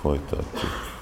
folytatjuk.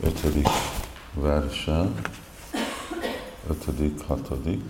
Ötödik verse, ötödik, hatodik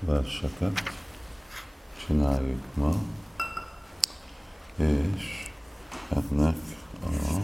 verseket csináljuk ma, és ennek a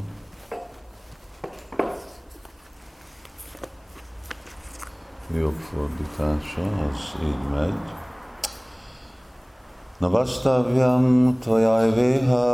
jobb fordítása, az így megy. Navastavyam tvajajvéha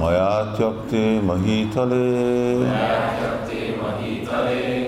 Majátyakti mahitale.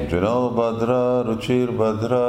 Jano badra ruchir badra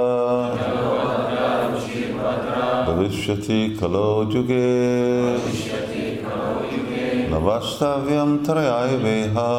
Bhavishyati kalo juge Navastavyam trayaiveha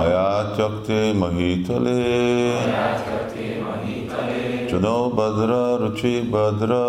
Majátyakti mahitale Jano badra ruchi badra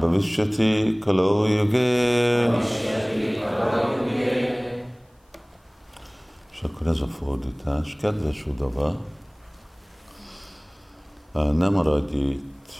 Bhavishyati kalo yuge És akkor ez a fordítás. Kedves Udava, ne maradj itt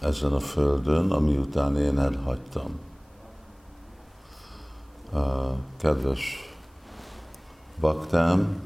ezen a földön, ami után én elhagytam. Kedves baktám,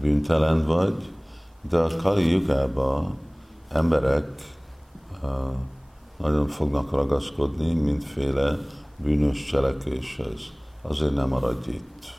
bűntelen vagy, de a Kali jugában emberek nagyon fognak ragaszkodni mindféle bűnös cselekvéshez. Azért nem maradj itt.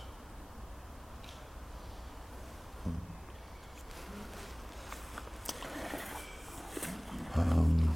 Um,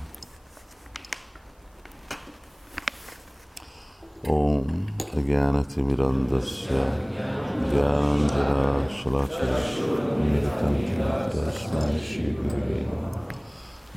Om Jnanati Mirandasya Jnanandara Shalakya Miritanti Tasmai Shri Guru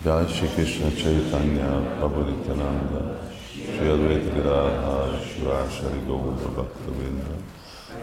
Jai Shri Krishna Chaitanya Prabhu Nityananda Shri Advaita Gadadhar Shivashari Gaura Bhakta Vinda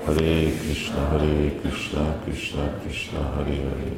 Hare Krishna Hare Krishna Krishna Krishna Hare Hare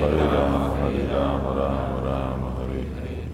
Hare Rama Hare Rama Rama Rama Hare Hare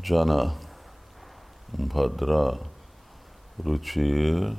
Jana Bhadra Ruchir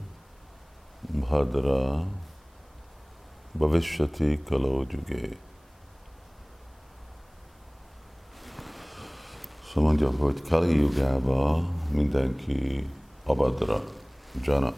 Bhadra Bhavishyati Kalógyugé. Szóval mondja, hogy Kali Jugában mindenki abadra, jana.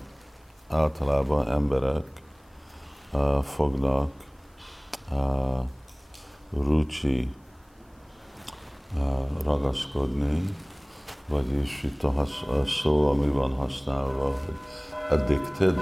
Általában emberek uh, fognak uh, rucsi uh, ragaszkodni, vagyis itt a, hasz, a szó, ami van használva, hogy addicted,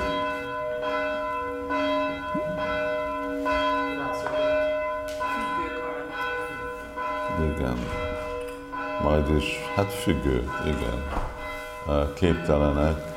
igen. Majd is, hát függő, igen. Képtelenek.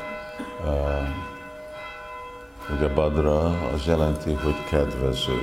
Ugye Badra az jelenti, hogy kedvező.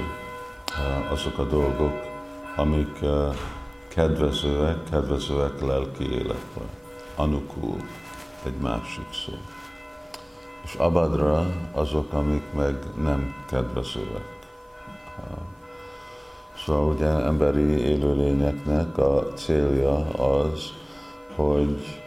Azok a dolgok, amik kedvezőek, kedvezőek lelki életben. Anukul, egy másik szó. És abadra azok, amik meg nem kedvezőek. Szóval ugye emberi élőlényeknek a célja az, hogy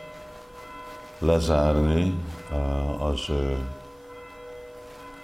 lezárni az ő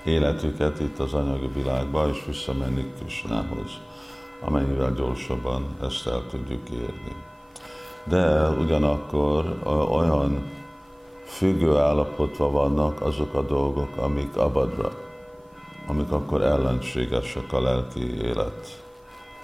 életüket itt az anyagi világba, és visszamenni Krisnához, amennyivel gyorsabban ezt el tudjuk érni. De ugyanakkor olyan függő állapotban vannak azok a dolgok, amik abadra, amik akkor ellenségesek a lelki élet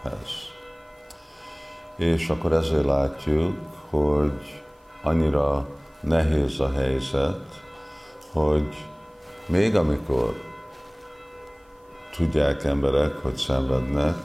hez. És akkor ezért látjuk, hogy annyira nehéz a helyzet, hogy még amikor tudják emberek, hogy szenvednek,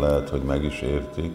lehet, hogy meg is értik,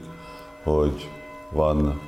hogy van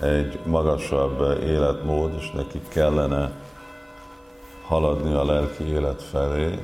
egy magasabb életmód, és nekik kellene haladni a lelki élet felé,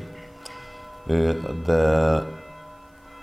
de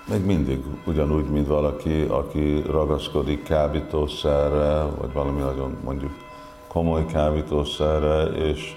még mindig ugyanúgy, mint valaki, aki ragaszkodik kábítószerre, vagy valami nagyon mondjuk komoly kábítószerre, és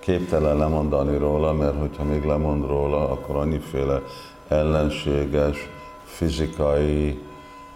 képtelen lemondani róla, mert hogyha még lemond róla, akkor annyiféle ellenséges, fizikai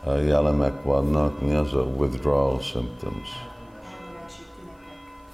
eh, jellemek vannak, mi az a withdrawal symptoms.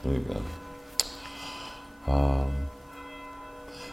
Igen. Um,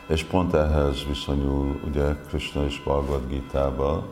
És pont ehhez viszonyul ugye Krishna és Bhagavad gita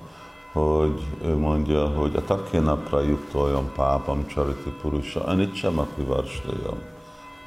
hogy ő mondja, hogy a takénapra juttoljon pápam csariti purusa, anit sem a pivarstajam,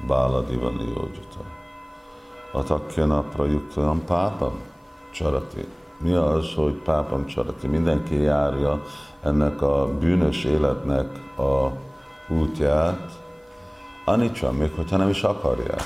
báladivani jógyuta. A takénapra juttoljon pápam csarati. Mi az, hogy pápam csarati? Mindenki járja ennek a bűnös életnek a útját, Anicsa, még hogyha nem is akarják.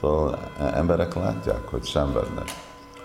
Szóval emberek látják, hogy szenvednek.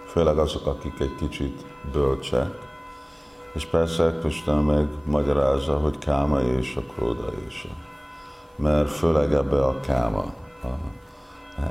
Főleg azok, akik egy kicsit bölcsek. És persze Krishna meg magyarázza, hogy káma és a króda és a. Mert főleg ebbe a káma, a,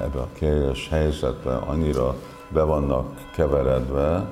ebbe a kérjes helyzetbe annyira be vannak keveredve,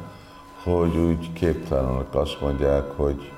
hogy úgy képtelenek azt mondják, hogy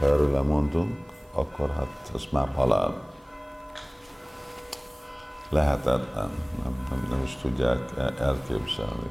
erről lemondunk, akkor hát ez már halál. Lehetetlen, nem, nem, nem is tudják elképzelni.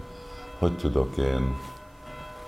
Hogy tudok én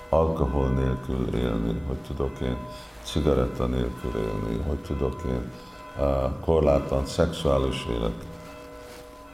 alkohol nélkül élni, hogy tudok én cigaretta nélkül élni, hogy tudok én uh, korlátlan szexuális élet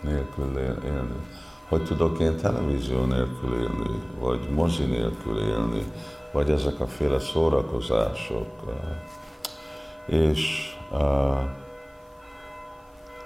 nélkül élni, hogy tudok én televízió nélkül élni, vagy mozi nélkül élni, vagy ezek a féle szórakozások, és, uh,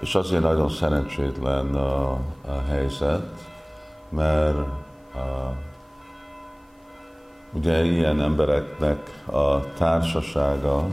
és azért nagyon szerencsétlen a, a helyzet, mert uh, ugye ilyen embereknek a társasága,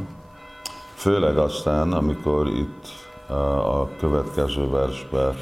főleg aztán, amikor itt uh, a következő versben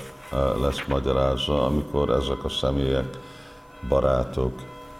lesz magyarázva, amikor ezek a személyek, barátok,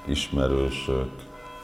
ismerősök,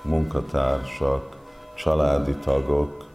munkatársak, családi tagok,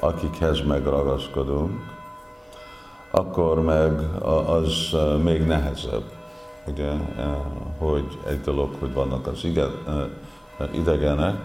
akikhez megragaszkodunk, akkor meg az még nehezebb, ugye, hogy egy dolog, hogy vannak az idegenek,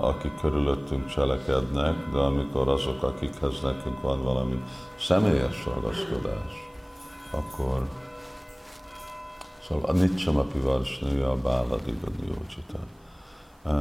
akik körülöttünk cselekednek, de amikor azok, akikhez nekünk van valami személyes ragaszkodás, akkor Szóval a Nitsamapi Varsnője a Báladiga Jócsita.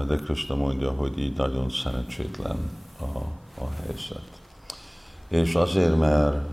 De Krishna mondja, hogy így nagyon szerencsétlen a a helyzet. És azért, mert,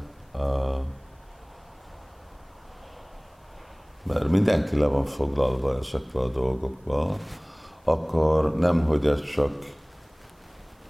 mert mindenki le van foglalva ezekbe a dolgokba, akkor nem, hogy ez csak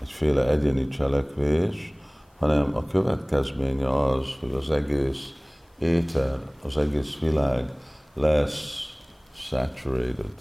egyféle egyéni cselekvés, hanem a következménye az, hogy az egész éter, az egész világ lesz saturated,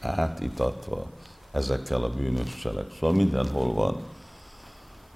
átitatva. átitatva ezekkel a bűnös cselek. Szóval mindenhol van,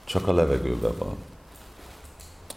csak a levegőben van.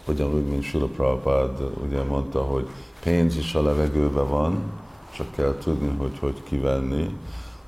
Ugyanúgy, mint Sula Prabhupád ugye mondta, hogy pénz is a levegőben van, csak kell tudni, hogy hogy kivenni.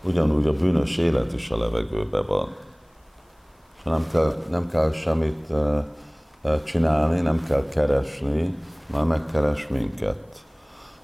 Ugyanúgy a bűnös élet is a levegőben van. És nem kell, nem kell semmit uh, csinálni, nem kell keresni, már megkeres minket.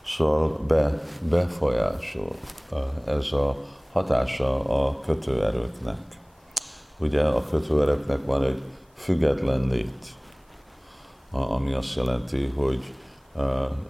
Szóval be, befolyásol ez a hatása a kötőerőknek. Ugye a kötőerőknek van egy független lét, ami azt jelenti, hogy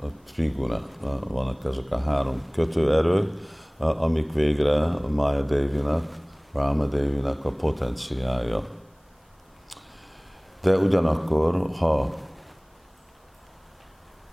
a triguna, vannak ezek a három kötőerők, amik végre Maya Devinak, Rama Devinak a potenciája. De ugyanakkor, ha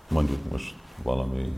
mondjuk most valami,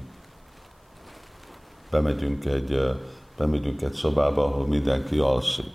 bemegyünk egy bemegyünk egy szobába, ahol mindenki alszik,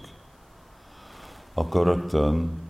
akkor rögtön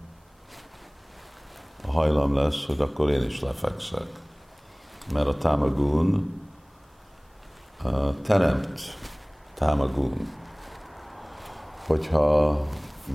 a hajlam lesz, hogy akkor én is lefekszek. Mert a támagún teremt támagún. Hogyha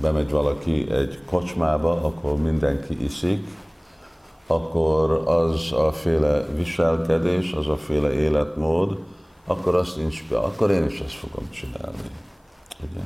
bemegy valaki egy kocsmába, akkor mindenki iszik, akkor az a féle viselkedés, az a féle életmód, akkor azt nincs be, akkor én is ezt fogom csinálni. Ugye?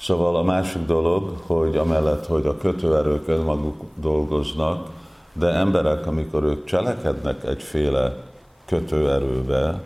Szóval a másik dolog, hogy amellett, hogy a kötőerők önmaguk dolgoznak, de emberek, amikor ők cselekednek egyféle kötőerőbe,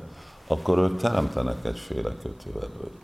akkor ők teremtenek egyféle kötőerőt.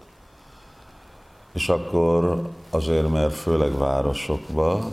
És akkor azért, mert főleg városokban,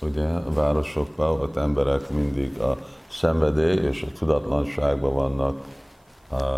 ugye, városokban ott emberek mindig a szenvedély és a tudatlanságban vannak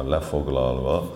lefoglalva,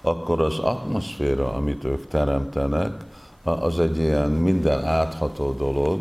akkor az atmoszféra, amit ők teremtenek, az egy ilyen minden átható dolog,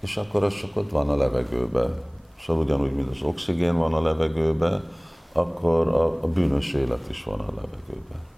és akkor az csak ott van a levegőben. Szóval ugyanúgy, mint az oxigén van a levegőben, akkor a, a bűnös élet is van a levegőben.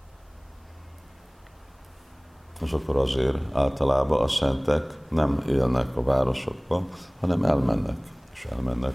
És akkor azért általában a szentek nem élnek a városokban, hanem elmennek, és elmennek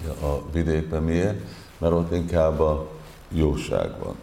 ugye a vidékbe. Miért? Mert ott inkább a jóság van.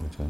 Ugye,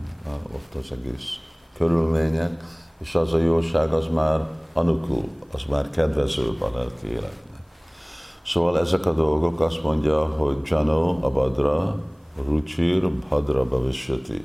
ott az egész körülmények, és az a jóság az már anukul, az már kedvezőbb a lelki életnek. Szóval ezek a dolgok azt mondja, hogy Jano, Abadra, Ruchir, Bhadra, Bhavishyati.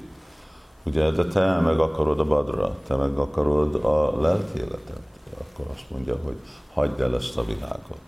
Ugye, de te meg akarod a Badra, te meg akarod a lelki életet. Akkor azt mondja, hogy hagyd el ezt a világot.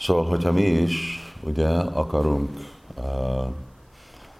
Szóval, hogyha mi is ugye akarunk, uh,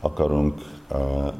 akarunk uh,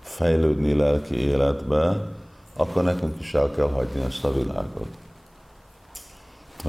fejlődni lelki életbe, akkor nekünk is el kell hagyni ezt a világot.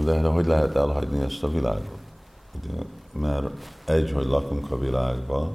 De hogy lehet elhagyni ezt a világot? Ugye, mert egy, hogy lakunk a világban,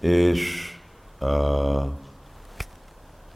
és uh,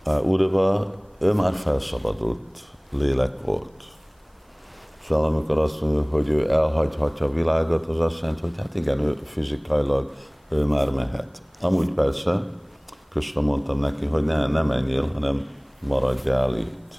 uh, ő már felszabadult lélek volt. Szóval amikor azt mondja, hogy ő elhagyhatja a világot, az azt jelenti, hogy hát igen, ő fizikailag ő már mehet. Amúgy persze, Kösra mondtam neki, hogy ne, ne menjél, hanem maradjál itt.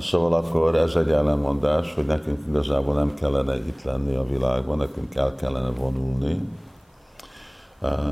Szóval akkor ez egy ellenmondás, hogy nekünk igazából nem kellene itt lenni a világban, nekünk el kellene vonulni,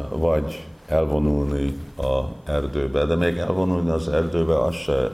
vagy elvonulni a erdőbe. De még elvonulni az erdőbe, az se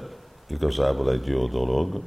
igazából egy jó dolog,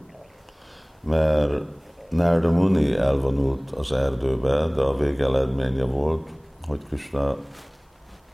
mert Narda Muni elvonult az erdőbe, de a végeledménye volt, hogy Krishna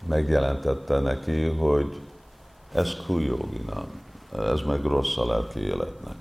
megjelentette neki, hogy ez kujóginam, ez meg rossz a lelki életnek.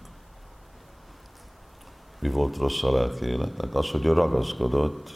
Mi volt rossz a lelki életnek? Az, hogy ő ragaszkodott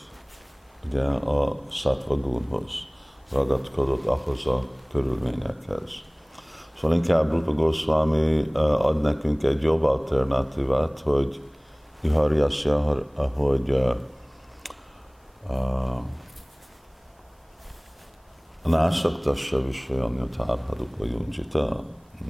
ugye, a gunhoz, ragaszkodott ahhoz a körülményekhez. Szóval inkább Rupa Goswami ad nekünk egy jobb alternatívát, hogy Iharjasya, hogy uh, uh, Násaktasya Visvajanyatárhadupa Junjita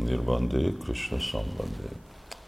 Nirvandé Krishna Sambandé.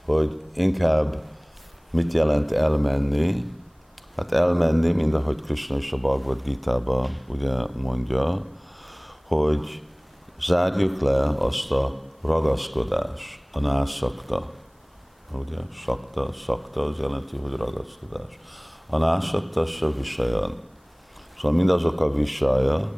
Hogy inkább mit jelent elmenni? Hát elmenni, mind ahogy Krishna is a Bhagavad gita ugye mondja, hogy zárjuk le azt a ragaszkodás, a nászakta. Ugye, sakta, sakta az jelenti, hogy ragaszkodás. A nászakta se visajan. Szóval mindazok a visája,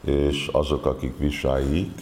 és azok, akik visályik,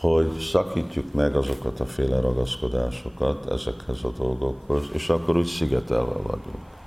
hogy szakítjuk meg azokat a féle ragaszkodásokat ezekhez a dolgokhoz, és akkor úgy szigetelve vagyunk.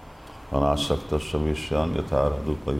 A nászakta visán, jatára dupla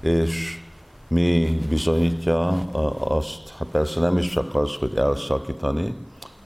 És mi bizonyítja azt, hát persze nem is csak az, hogy elszakítani,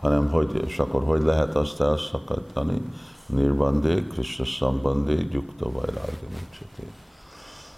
hanem hogy, és akkor hogy lehet azt elszakítani? Nirbandé, Krishna Sambandé, Gyukta Vajrágya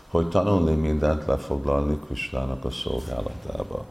hogy tanulni mindent lefoglalni Krisnának a szolgálatába.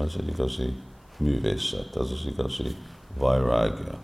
Ez egy igazi művészet, ez az igazi vajrágja.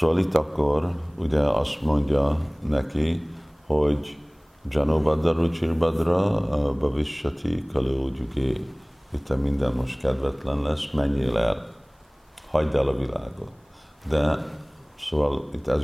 Szóval itt akkor ugye azt mondja neki, hogy Janobadra Ruchirbadra Bavishati Kalógyugé. Itt minden most kedvetlen lesz, menjél el, hagyd el a világot. De Szóval itt ez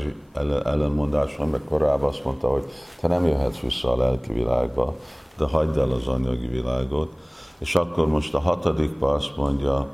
ellenmondás van, meg korábban azt mondta, hogy te nem jöhetsz vissza a lelki világba, de hagyd el az anyagi világot. És akkor most a hatodik azt mondja,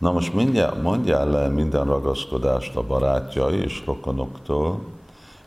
na most mindjárt, mondjál le minden ragaszkodást a barátjai és rokonoktól,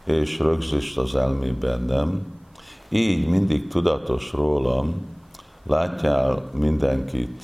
és rögzítsd az elmé bennem, így mindig tudatos rólam, látjál mindenkit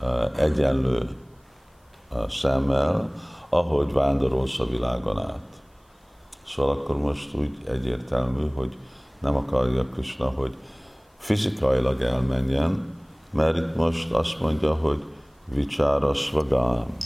eh, egyenlő eh, szemmel, ahogy vándorolsz a világon át. Szóval akkor most úgy egyértelmű, hogy nem akarja Krishna, hogy fizikailag elmenjen, mert itt most azt mondja, hogy vicsárasva gám.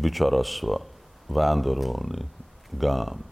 Bicsarasva, vándorolni, gám.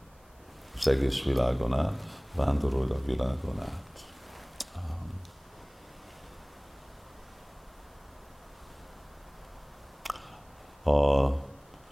Az egész világon át, vándorolj a világon át. A,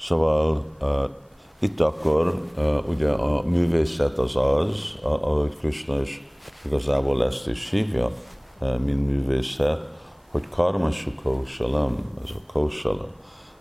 szóval uh, itt akkor uh, ugye a művészet az az, ahogy Krishna is igazából ezt is hívja, mint művészet, hogy karmasú kósalam, ez a kósala,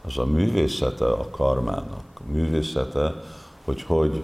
az a művészete a karmának, a művészete, hogy hogy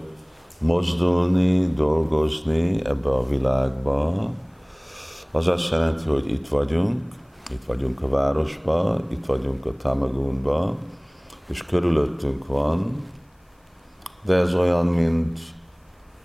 mozdulni, dolgozni ebbe a világba, az azt jelenti, hogy itt vagyunk, itt vagyunk a városba, itt vagyunk a Tamagunba, és körülöttünk van, de ez olyan, mint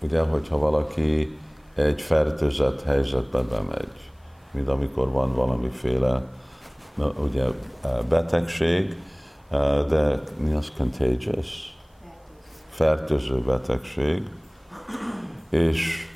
ugye, hogyha valaki egy fertőzött helyzetbe bemegy, mint amikor van valamiféle ugye, betegség, de mi az contagious? Fertőző betegség, és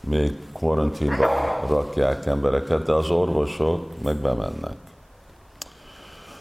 még karanténba rakják embereket, de az orvosok meg bemennek.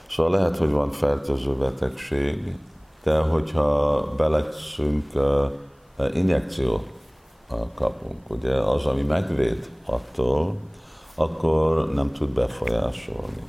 Szóval lehet, hogy van fertőző betegség, de hogyha belekszünk, uh, injekció kapunk, ugye az, ami megvéd attól, akkor nem tud befolyásolni.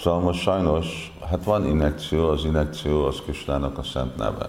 Szóval most sajnos, hát van injekció, az injekció az Kisnának a szent neve.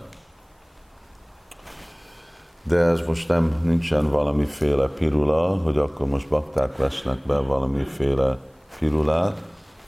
De ez most nem, nincsen valamiféle pirula, hogy akkor most bakták vesznek be valamiféle pirulát,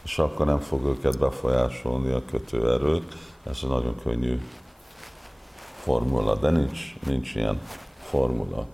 és akkor nem fog őket befolyásolni a kötőerők. Ez egy nagyon könnyű formula, de nincs, nincs ilyen formula.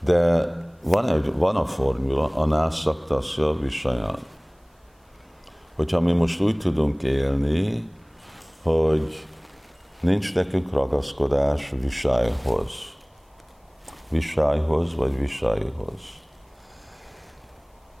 De van, egy, van a formula, a nászaktasja visaján. Hogyha mi most úgy tudunk élni, hogy nincs nekünk ragaszkodás visályhoz, visályhoz vagy visályhoz.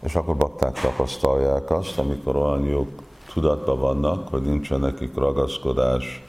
És akkor bakták tapasztalják azt, amikor olyan jó tudatban vannak, hogy nincsen nekik ragaszkodás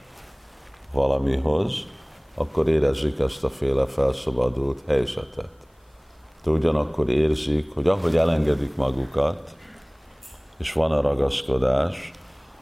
valamihoz, akkor érezzük ezt a féle felszabadult helyzetet. De ugyanakkor érzik, hogy ahogy elengedik magukat, és van a ragaszkodás,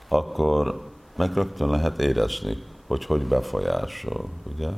akkor meg rögtön lehet érezni, hogy hogy befolyásol, ugye?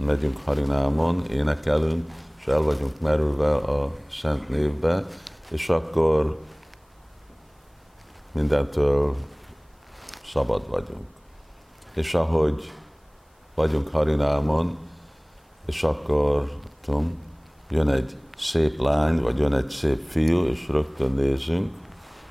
Megyünk Harinámon, énekelünk, és el vagyunk merülve a Szent névbe, és akkor mindentől szabad vagyunk. És ahogy vagyunk Harinámon, és akkor tudom, jön egy szép lány, vagy jön egy szép fiú, és rögtön nézünk,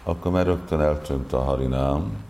akkor már rögtön eltűnt a Harinám,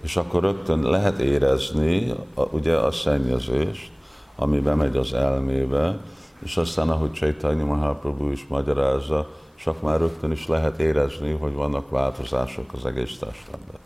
és akkor rögtön lehet érezni a, ugye a szennyezést, ami bemegy az elmébe, és aztán, ahogy Chaitanya Mahaprabhu is magyarázza, csak már rögtön is lehet érezni, hogy vannak változások az egész testemben.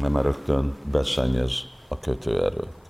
Mert már rögtön beszennyez a kötőerőt.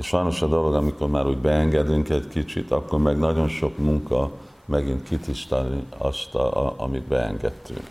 És sajnos a dolog, amikor már úgy beengedünk egy kicsit, akkor meg nagyon sok munka megint kitisztani azt, a, a, amit beengedtünk.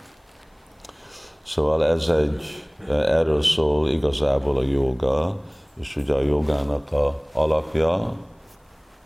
Szóval ez egy, erről szól igazából a joga, és ugye a jogának a alapja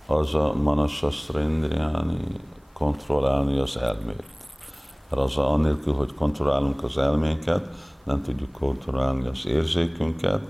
az a manasasrindriáni, kontrollálni az elmét. Mert az a, annélkül, hogy kontrollálunk az elménket, nem tudjuk kontrollálni az érzékünket,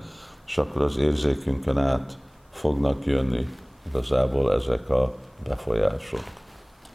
és akkor az érzékünkön át fognak jönni igazából ezek a befolyások.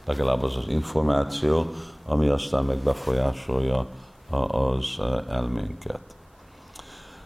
Legalább az az információ, ami aztán meg befolyásolja az elménket.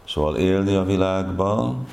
Szóval élni a világban,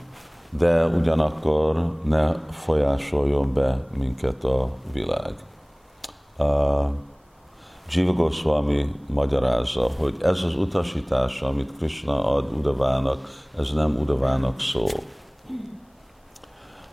de ugyanakkor ne folyásoljon be minket a világ. Jiva Goswami magyarázza, hogy ez az utasítás, amit Krishna ad Udavának, ez nem Udavának szól,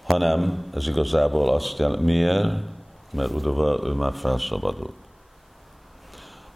hanem ez igazából azt jelenti, miért? Mert Udava ő már felszabadult.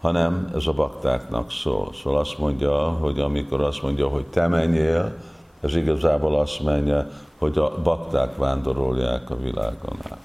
Hanem ez a baktáknak szól. Szóval azt mondja, hogy amikor azt mondja, hogy te menjél, ez igazából azt menje, hogy a bakták vándorolják a világon át.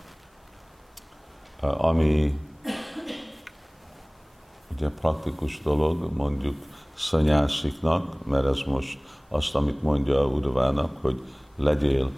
Ami ugye praktikus dolog, mondjuk szanyásiknak, mert ez most azt, amit mondja Udavának, hogy legyél,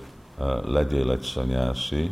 legyél egy szanyászi,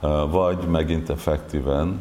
eh, vagy megint effektíven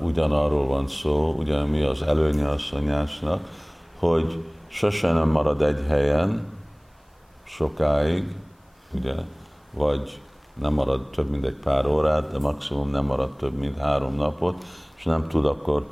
ugyanarról van szó, ugye mi az előnye a szanyásnak, hogy sose nem marad egy helyen sokáig, ugye, vagy nem marad több mint egy pár órát, de maximum nem marad több mint három napot, és nem tud akkor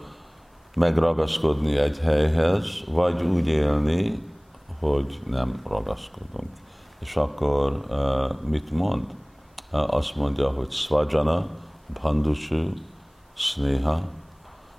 megragaszkodni egy helyhez, vagy úgy élni, hogy nem ragaszkodunk. És akkor uh, mit mond? Azt mondja, hogy svajana, bandushu, sneha,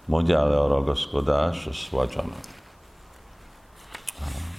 mondjál le a ragaszkodás, a svajana.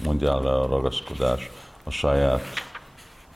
Mondjál le a ragaszkodás a saját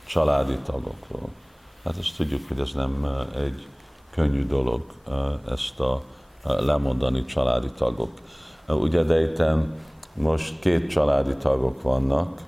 családi tagokról. Hát ezt tudjuk, hogy ez nem egy könnyű dolog ezt a lemondani családi tagok. Ugye de most két családi tagok vannak,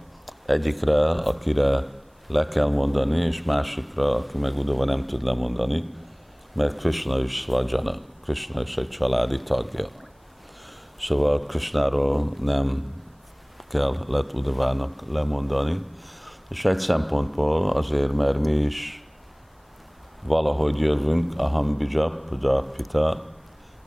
egyikre, akire le kell mondani, és másikra, aki meg udova nem tud lemondani, mert Krishna is Svajana, Krishna is egy családi tagja. Szóval Krishnáról nem kell lett udavának lemondani, és egy szempontból azért, mert mi is valahogy jövünk, Aham Bija Pita,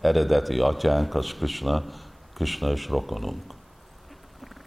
eredeti atyánk az Krishna, Krishna is rokonunk.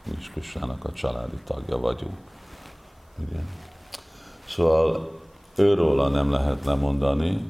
Mi is Krishnának a családi tagja vagyunk. Ugye? Szóval őróla nem lehet lemondani,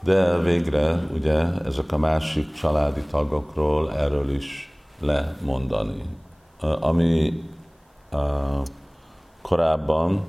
de végre ugye ezek a másik családi tagokról erről is lemondani. Ami korábban,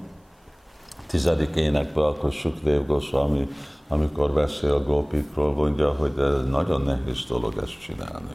tizedik énekben, akkor Sukdev Goswami, amikor beszél a gópikról, mondja, hogy ez nagyon nehéz dolog ezt csinálni.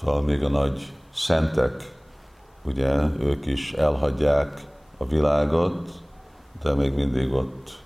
Szóval még a nagy szentek, ugye, ők is elhagyják a világot, de még mindig ott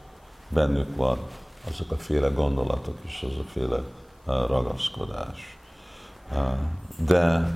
bennük van azok a féle gondolatok és az a féle ragaszkodás. De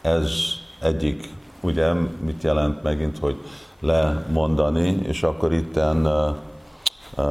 ez egyik, ugye mit jelent megint, hogy lemondani, és akkor itten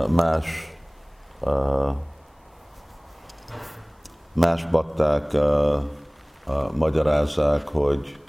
más más bakták magyarázzák, hogy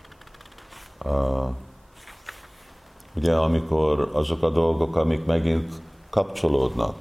ugye amikor azok a dolgok, amik megint kapcsolódnak,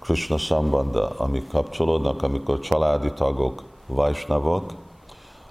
Krishna Sambanda, amik kapcsolódnak, amikor családi tagok, vajsnavok,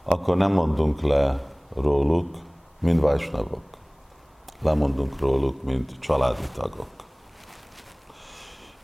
akkor nem mondunk le róluk, mint vajsnavok. Lemondunk róluk, mint családi tagok.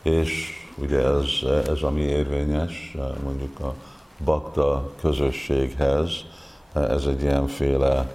És ugye ez, ez ami érvényes, mondjuk a bakta közösséghez, ez egy ilyenféle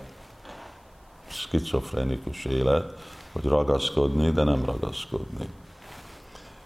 skizofrenikus élet, hogy ragaszkodni, de nem ragaszkodni.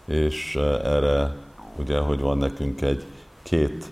És erre ugye, hogy van nekünk egy két,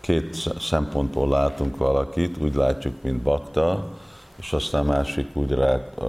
két szempontból látunk valakit, úgy látjuk, mint bakta, és aztán másik úgy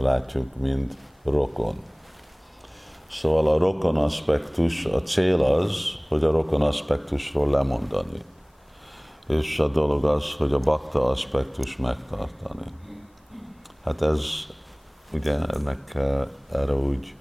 látjuk, mint rokon. Szóval a rokon aspektus, a cél az, hogy a rokon aspektusról lemondani. És a dolog az, hogy a bakta aspektus megtartani. Hát ez, ugye ennek erre úgy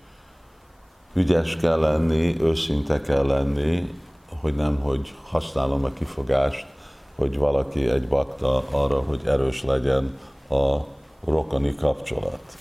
ügyes kell lenni, őszinte kell lenni, hogy nem, hogy használom a kifogást, hogy valaki egy bakta arra, hogy erős legyen a rokoni kapcsolat.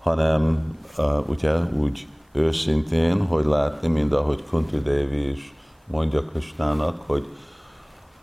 Hanem ugye úgy őszintén, hogy látni, mind ahogy Kunti Devi is mondja Krisnának, hogy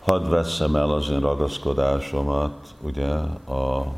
hadd veszem el az én ragaszkodásomat ugye a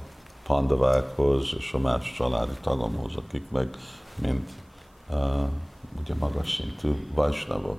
pandavákhoz és a más családi tagomhoz, akik meg mind uh, ugye magas szintű vajsnavok.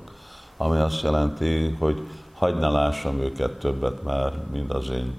Ami azt jelenti, hogy hagyd ne lássam őket többet már, mint az én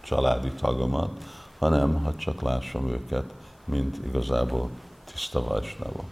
családi tagomat, hanem ha csak lássam őket, mint igazából tiszta vajsnavok.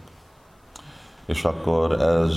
És akkor ez,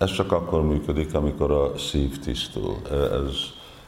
ez csak akkor működik, amikor a szív tisztul. Ez,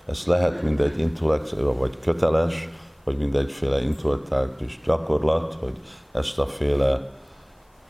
ez lehet mindegy intellekció, vagy köteles, vagy mindegyféle intellektuális gyakorlat, hogy ezt a féle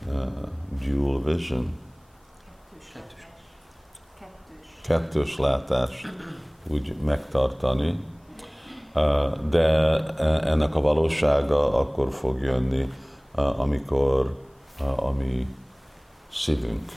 uh, dual vision, kettős. kettős látást úgy megtartani, de ennek a valósága akkor fog jönni, amikor a mi szívünk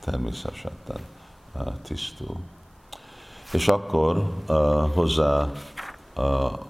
természetesen tisztul. És akkor hozzá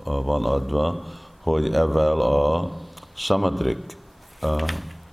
van adva, hogy ezzel a samadrik,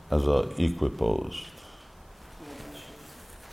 ez a equiposed,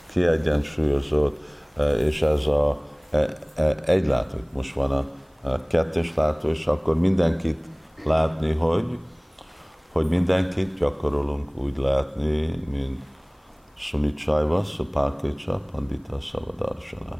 kiegyensúlyozott, és ez a e, e, egy látó, most van a kettős látó, és akkor mindenkit látni, hogy, hogy mindenkit gyakorolunk úgy látni, mint Sunicsajva, Szopákécsa, Pandita, Szavadarsana,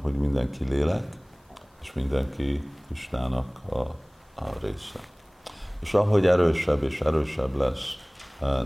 hogy mindenki lélek, és mindenki Kisnának a, a része. És ahogy erősebb és erősebb lesz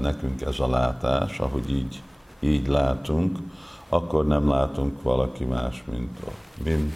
nekünk ez a látás, ahogy így így látunk, akkor nem látunk valaki más, mint, mint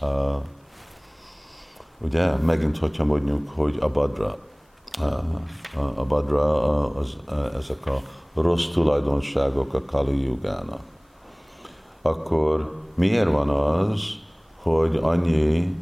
uh, ugye, megint, hogyha mondjuk, hogy a badra, uh, a badra az, ezek a rossz tulajdonságok a Kali Yugának, akkor miért van az, hogy annyi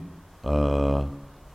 uh,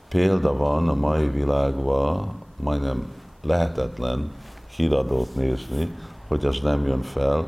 példa van a mai világban, majdnem lehetetlen híradót nézni, hogy az nem jön fel,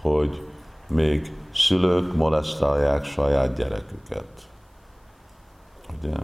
hogy még szülők molesztálják saját gyereküket. Ugye?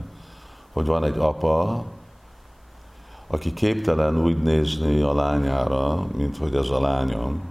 Hogy van egy apa, aki képtelen úgy nézni a lányára, mint hogy ez a lányom,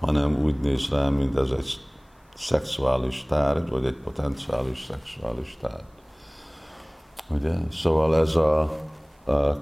hanem úgy néz rá, mint ez egy szexuális tárgy, vagy egy potenciális szexuális tárgy. Ugye? Szóval ez a, a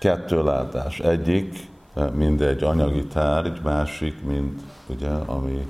kettőlátás. Egyik, mind egy anyagi tárgy, másik, mint ugye, ami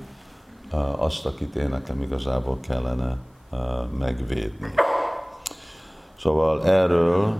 azt, akit én nekem igazából kellene megvédni. Szóval erről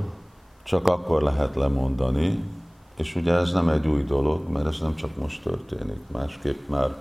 csak akkor lehet lemondani, és ugye ez nem egy új dolog, mert ez nem csak most történik, másképp már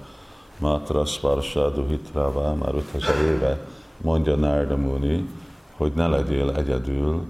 Matra Svarsa Duhitrava már 5000 éve mondja Narda Muni, hogy ne legyél egyedül,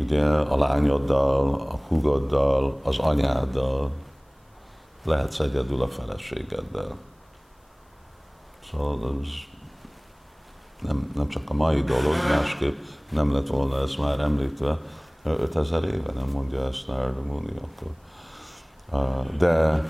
ugye a lányoddal, a húgoddal, az anyáddal, lehetsz egyedül a feleségeddel. Szóval ez nem, nem csak a mai dolog, másképp nem lett volna ez már említve 5000 éve, nem mondja ezt Narada Muni akkor. De,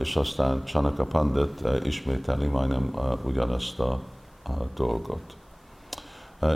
és aztán Csanaka Pandit ismételi majdnem ugyanazt a, a dolgot.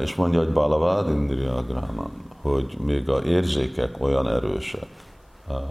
És mondja, hogy Balavad Indriya Graman, hogy még a érzékek olyan erősek,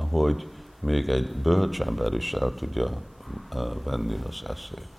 hogy még egy bölcsember is el tudja venni az eszét.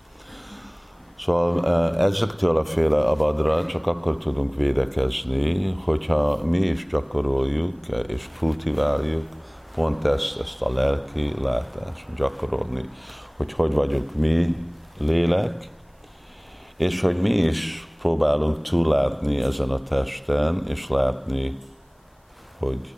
Szóval ezektől a féle abadra csak akkor tudunk védekezni, hogyha mi is gyakoroljuk és kultiváljuk pont ezt, ezt a lelki látást gyakorolni, hogy hogy vagyunk mi lélek, és hogy mi is próbálunk túllátni ezen a testen, és látni, hogy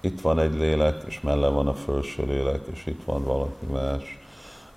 itt van egy lélek, és melle van a felső lélek, és itt van valaki más,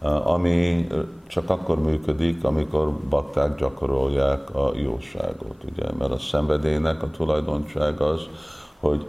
ami csak akkor működik, amikor bakták gyakorolják a jóságot, ugye? Mert a szenvedélynek a tulajdonság az, hogy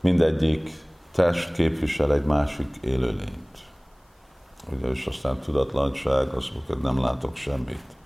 mindegyik test képvisel egy másik élőlényt. Ugye, és aztán tudatlanság, az, hogy nem látok semmit.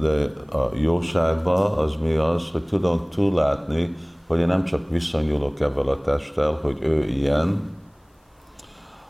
De a jóságban az mi az, hogy tudom túllátni, hogy én nem csak viszonyulok ebben a testtel, hogy ő ilyen,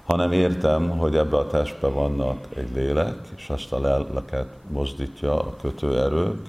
hanem értem, hogy ebbe a testbe vannak egy lélek, és azt a lelket mozdítja a kötőerők,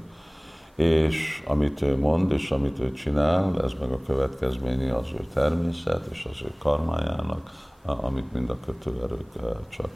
és amit ő mond, és amit ő csinál, ez meg a következménye az ő természet, és az ő karmájának, amit mind a kötőerők eh, csak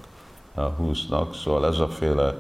eh, húznak. Szóval ez a féle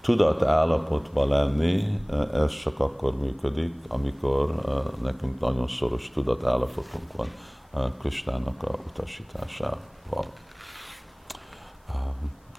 tudat állapotban lenni, eh, ez csak akkor működik, amikor nekünk nagyon szoros tudat állapotunk van Kristának a utasításával.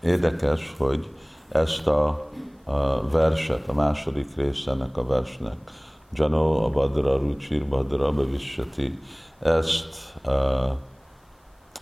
Érdekes, hogy ezt a, a verset, a második rész ennek a versnek, Jano Abadra Ruchir Badra Bevissati, ezt uh,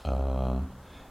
uh,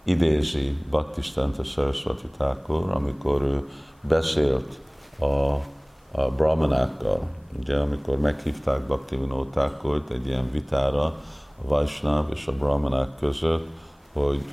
idézi Bhaktistanta Saraswati Thakur, amikor ő beszélt a, a brahmanákkal, ugye, amikor meghívták Bhaktivinoda Thakurt egy ilyen vitára a Vaisnav és a brahmanák között, hogy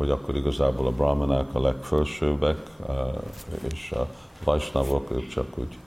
hogy akkor igazából a brahmanák a legfelsőbbek, eh, és a vajsnavok, ők csak úgy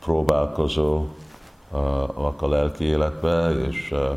próbálkozó eh, a lelki életbe, és, eh,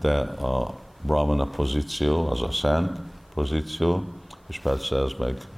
de a brahmana pozíció az a szent pozíció, és persze ez meg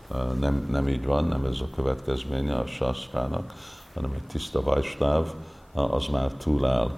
nem, nem így van, nem ez a következménye a sasztrának, hanem egy tiszta vajsnáv, az már túláll,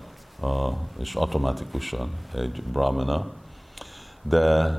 és automatikusan egy brahmana, de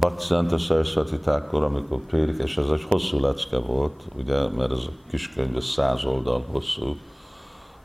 Bhaktisiddhanta Saraswati Thakur, amikor prédik, és ez egy hosszú lecke volt, ugye, mert ez a kis könyv száz oldal hosszú,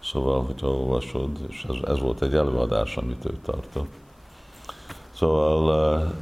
szóval, hogyha olvasod, és ez, ez volt egy előadás, amit ő tartott. Szóval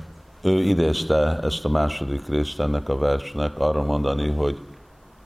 ő idézte ezt a második részt ennek a versnek arra mondani, hogy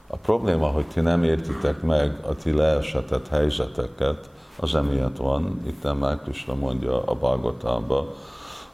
a probléma, hogy ti nem értitek meg a ti leesetett helyzeteket, az emiatt van, itt már Krishna mondja a Bhagavatamban,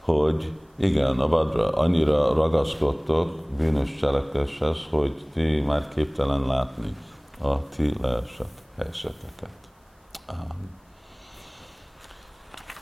hogy igen, a vadra annyira ragaszkodtok bűnös cselekvéshez, hogy ti már képtelen látni a ti leesett helyzeteket.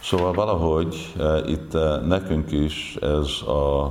Szóval valahogy uh, itt uh, nekünk is ez a,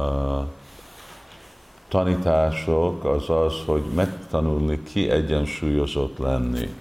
a tanítások az az, hogy megtanulni ki egyensúlyozott lenni.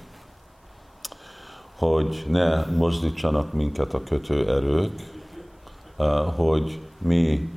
Hogy ne mozdítsanak minket a kötőerők, hogy mi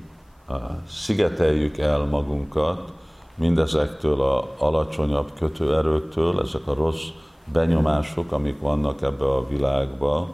uh, szigeteljük el magunkat mindezektől a alacsonyabb kötőerőktől, ezek a rossz benyomások, amik vannak ebbe a világba,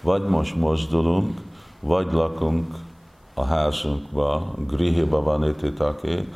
vagy most mozdulunk, vagy lakunk a házunkba, grihiba van ititaki,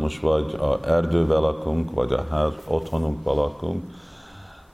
most vagy a erdővel lakunk, vagy a ház, otthonunkba lakunk,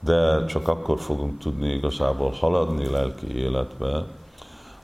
de csak akkor fogunk tudni igazából haladni lelki életbe,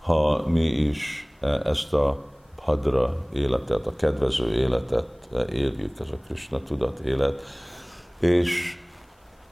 ha mi is e, ezt a hadra életet, a kedvező életet éljük, ez a Krishna tudat élet, és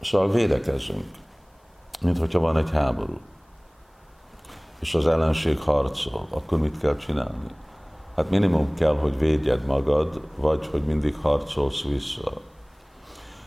szóval védekezünk, mint hogyha van egy háború és az ellenség harcol, akkor mit kell csinálni? Hát minimum kell, hogy védjed magad, vagy hogy mindig harcolsz vissza.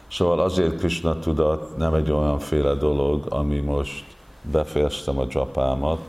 Szóval azért Krishna tudat nem egy olyan féle dolog, ami most befejeztem a dzsapámat,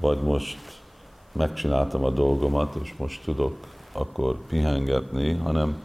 vagy most megcsináltam a dolgomat, és most tudok akkor pihengetni, hanem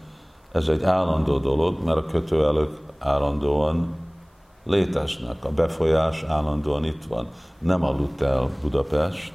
ez egy állandó dolog, mert a kötőelők állandóan léteznek, a befolyás állandóan itt van. Nem aludt el Budapest,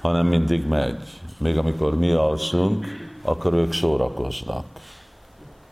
hanem mindig megy. Még amikor mi alszunk, akkor ők szórakoznak.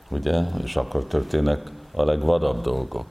Ugye? És akkor történnek a legvadabb dolgok.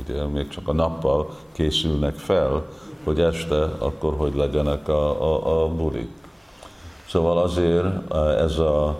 Ugye még csak a nappal készülnek fel, hogy este akkor hogy legyenek a, a, a burik. Szóval azért ez a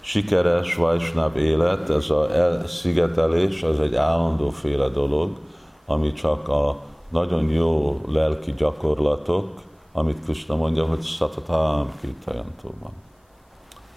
sikeres Vajsnáv élet, ez a elszigetelés, az egy állandóféle dolog, ami csak a nagyon jó lelki gyakorlatok, amit Krishna mondja, hogy szatatam kirtajantóban.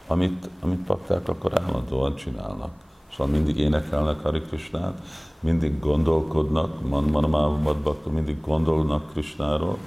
Amit, amit pakták akkor állandóan csinálnak. Szóval mindig énekelnek Hari Krishnát, mindig gondolkodnak, Manmanamávamad mindig gondolnak Krishnáról,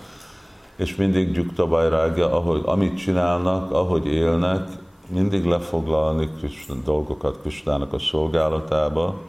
és mindig Gyukta rágja, ahogy, amit csinálnak, ahogy élnek, mindig lefoglalni Krishna, dolgokat Krishnának a szolgálatába,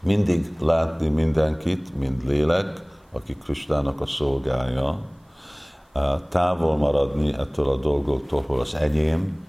mindig látni mindenkit, mind lélek, aki Krishnának a szolgálja, távol maradni ettől a dolgoktól, hol az enyém,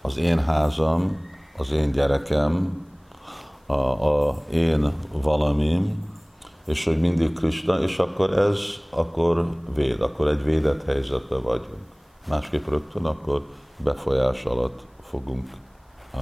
az én házam, az én gyerekem, a, a én valamim, és hogy mindig Krishna, és akkor ez akkor véd, akkor egy védett helyzetben vagyunk. Másképp rögtön akkor befolyás alatt fogunk uh,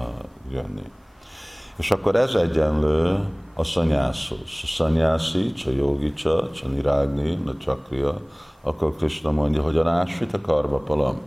jönni. És akkor ez egyenlő a szanyászhoz. A szanyászi, csa jogicsa, csa nirágni, na csakria, akkor Krishna mondja, hogy a násvita karba palam.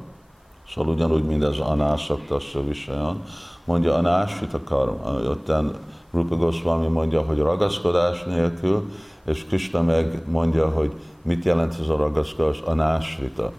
Szóval ugyanúgy, mint az anászaktasra visajan, mondja a násvita karma. Ottán Rupa Goswami mondja, hogy ragaszkodás nélkül, és Krishna meg mondja, hogy mit jelent ez a ragaszkodás, a násvita,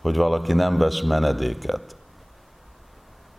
hogy valaki nem vesz menedéket.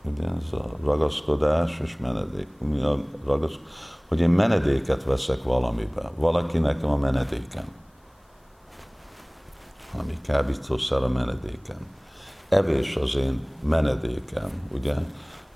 Ugye ez a ragaszkodás és menedék. Mi a ragasz... Hogy én menedéket veszek valamibe. Valaki nekem a menedékem. Ami kábítószer a menedékem. Evés az én menedékem, ugye?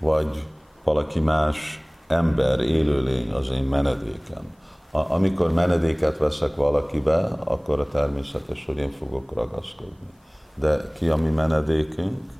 Vagy valaki más ember, élőlény az én menedékem. A, amikor menedéket veszek valakibe, akkor a természetes, hogy én fogok ragaszkodni. De ki a mi menedékünk,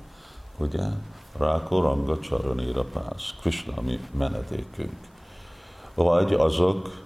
ugye? Ráko Ranga Csaranira Pász, Krishna mi menedékünk. Vagy azok,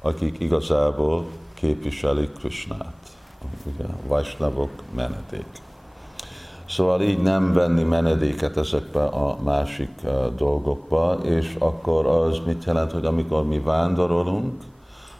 akik igazából képviselik Krishnát, ugye, Vajsnavok menedék. Szóval így nem venni menedéket ezekbe a másik uh, dolgokba, és akkor az mit jelent, hogy amikor mi vándorolunk,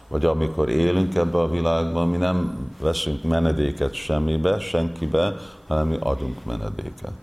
vagy amikor élünk ebbe a világban, mi nem veszünk menedéket semmibe, senkibe, hanem mi adunk menedéket.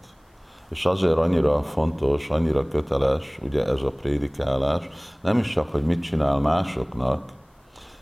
És azért annyira fontos, annyira köteles ugye ez a prédikálás, nem is csak, hogy mit csinál másoknak,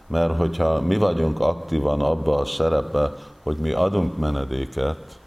mert hogyha mi vagyunk aktívan abba a szerepe, hogy mi adunk menedéket,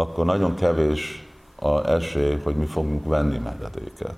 akkor nagyon kevés a esély, hogy mi fogunk venni menedéket.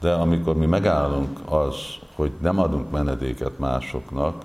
De amikor mi megállunk az, hogy nem adunk menedéket másoknak,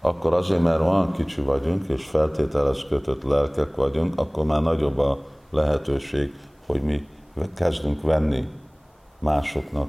akkor azért, mert olyan kicsi vagyunk, és feltételes kötött lelkek vagyunk, akkor már nagyobb a lehetőség, hogy mi kezdünk venni másoknak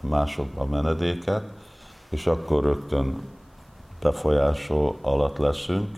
másokba menedéket, és akkor rögtön befolyásol alatt leszünk,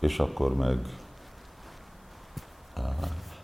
és akkor meg uh,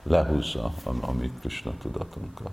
lehúzza a, a mi Krishna tudatunkat.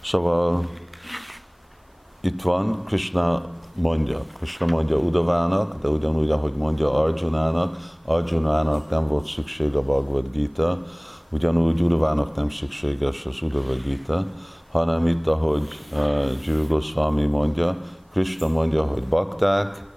Szóval itt van, Krishna mondja, Krishna mondja Udavának, de ugyanúgy, ahogy mondja Arjunának, Arjunának nem volt szükség a Bhagavad Gita, ugyanúgy Udavának nem szükséges az Udava Gita, hanem itt, ahogy uh, Jiru Goswami mondja, Krishna mondja, hogy bakták,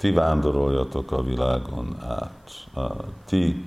ti vándoroljatok a világon át. Ti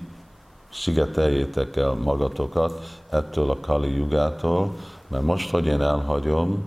szigeteljétek el magatokat ettől a Kali jugától, mert most, hogy én elhagyom,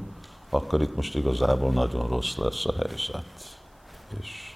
akkor itt most igazából nagyon rossz lesz a helyzet. És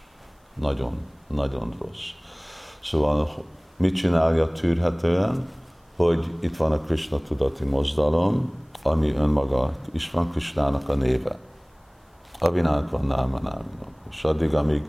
nagyon, nagyon rossz. Szóval mit csinálja tűrhetően? Hogy itt van a Krishna tudati mozdalom, ami önmaga is van Krishnának a néve. Avinát van náma náma. És addig, amíg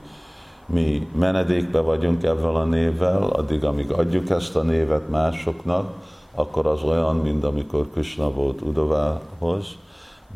mi menedékbe vagyunk ezzel a névvel, addig, amíg adjuk ezt a névet másoknak, akkor az olyan, mint amikor Krishna volt Udovához,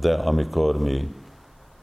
de amikor mi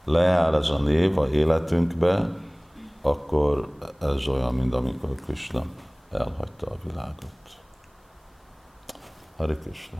leáll ez a név a életünkbe, akkor ez olyan, mint amikor Krishna elhagyta a világot. Hari Krishna.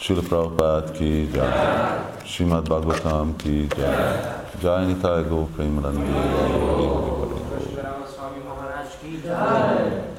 Srila Prabhupada ki jai, Srimad Bhagavatam ki jai, Jai Nitai Go Premanandi, Hari Hari Hari Hari.